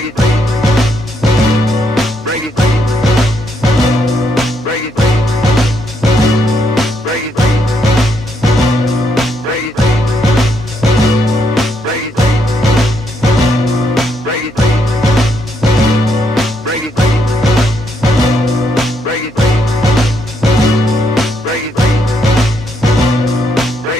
crazy.